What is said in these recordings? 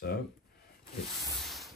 So it's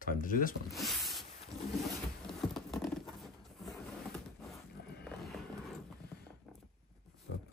time to do this one. Let's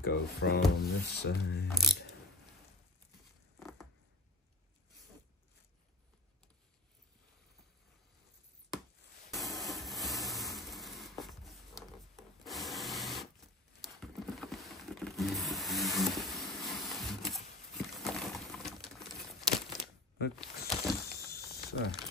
go from this side.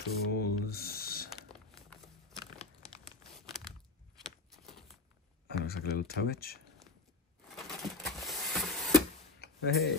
Tools. That looks like a little toe itch. Hey.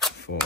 Four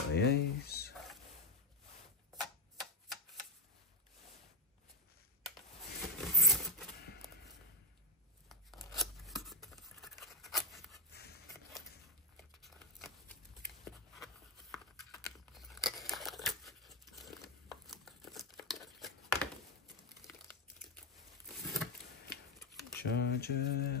charger,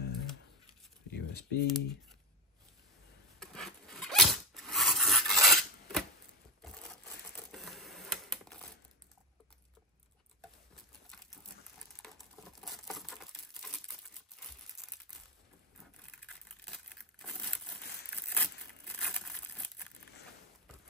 USB.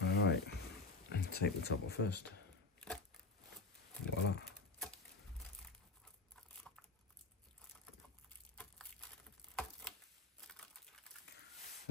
All right, take the top off first. Voila.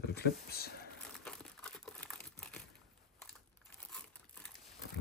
Little clips,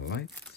lights,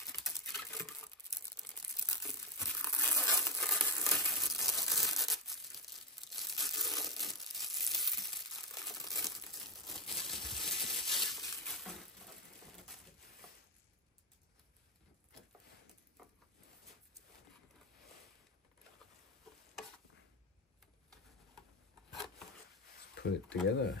put it together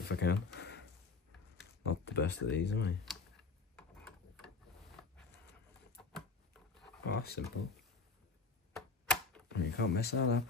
if I can. Not the best of these, am I? Oh, that's simple. You can't mess that up.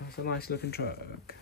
That's a nice looking truck.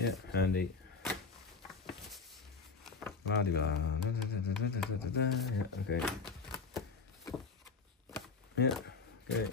Yeah, handy. La di blah. Yeah, okay. Yeah, okay.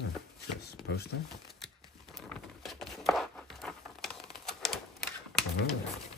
Oh, this poster. Oh.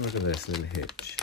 Look at this little hitch.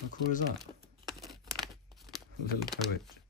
How cool is that? A little hitch.